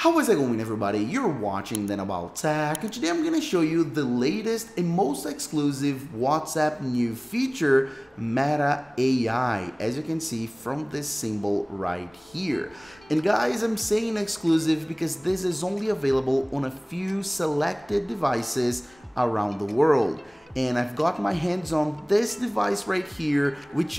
How is it going everybody? You're watching Daniel About Tech and today I'm going to show you the latest and most exclusive WhatsApp new feature, Meta AI, as you can see from this symbol right here. And guys, I'm saying exclusive because this is only available on a few selected devices around the world and I've got my hands on this device right here, which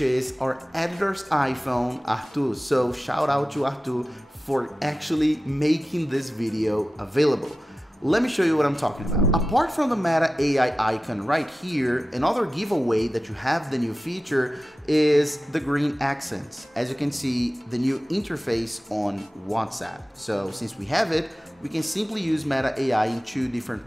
is our editor's iPhone, Artur. So shout out to Artur for actually making this video available. Let me show you what I'm talking about. Apart from the Meta AI icon right here, another giveaway that you have the new feature is the green accents. As you can see, the new interface on WhatsApp. So since we have it, we can simply use Meta AI in two different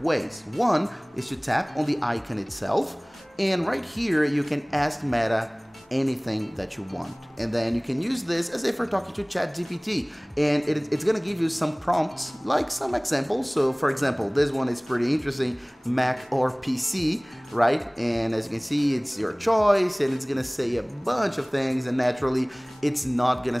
ways. One is to tap on the icon itself, and right here you can ask Meta anything that you want. And then you can use this as if you're talking to ChatGPT and it, it's gonna give you some prompts like some examples. So for example, this one is pretty interesting, Mac or PC, right? And as you can see, it's your choice and it's gonna say a bunch of things and naturally it's not gonna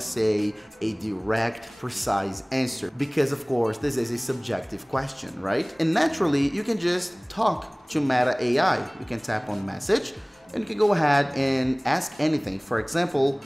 say a direct, precise answer because of course this is a subjective question, right? And naturally you can just talk to Meta AI. You can tap on message and you can go ahead and ask anything. For example,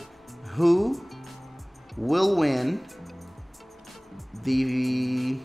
who will win the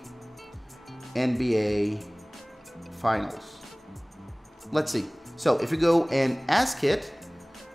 NBA finals? Let's see. So if you go and ask it,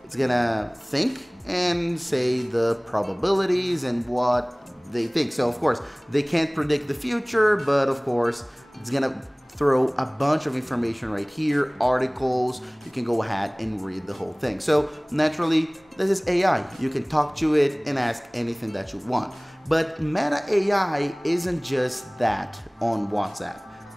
it's gonna think and say the probabilities and what they think. So of course, they can't predict the future, but of course, it's gonna throw a bunch of information right here, articles, you can go ahead and read the whole thing. So naturally, this is AI. You can talk to it and ask anything that you want. But Meta AI isn't just that on WhatsApp.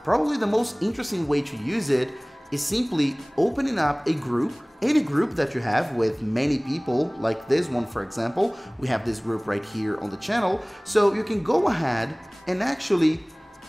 Probably the most interesting way to use it is simply opening up a group any group that you have with many people, like this one for example, we have this group right here on the channel, so you can go ahead and actually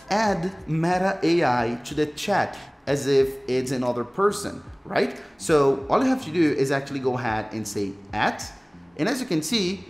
add Meta AI to the chat as if it's another person, right? So all you have to do is actually go ahead and say at, and as you can see,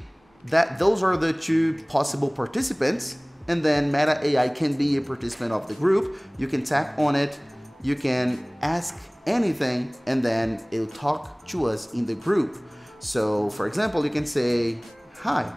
that those are the two possible participants, and then Meta AI can be a participant of the group. You can tap on it, you can ask anything, and then it'll talk to us in the group. So for example, you can say, hi,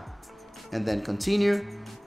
and then continue,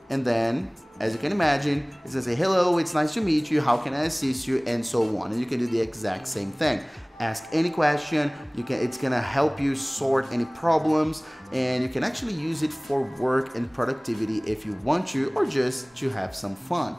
and then as you can imagine, it's gonna say, hello, it's nice to meet you, how can I assist you, and so on. And you can do the exact same thing. Ask any question, you can, it's gonna help you sort any problems, and you can actually use it for work and productivity if you want to, or just to have some fun.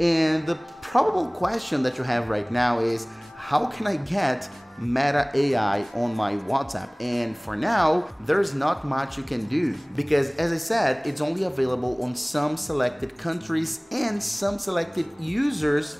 And the probable question that you have right now is, how can I get Meta AI on my WhatsApp. And for now, there's not much you can do because as I said, it's only available on some selected countries and some selected users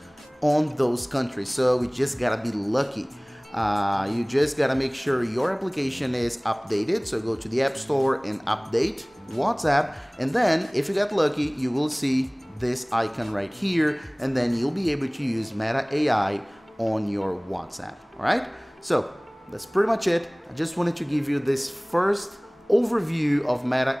on those countries. So we just gotta be lucky. Uh, you just gotta make sure your application is updated. So go to the App Store and update WhatsApp. And then if you get lucky, you will see this icon right here. And then you'll be able to use Meta AI on your WhatsApp, all right? So that's pretty much it. I just wanted to give you this first overview of Meta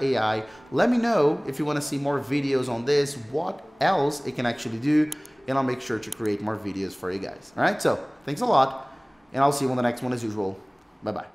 AI. Let me know if you want to see more videos on this, what else it can actually do, and I'll make sure to create more videos for you guys. All right, so thanks a lot, and I'll see you on the next one as usual. Bye-bye.